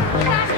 Yeah.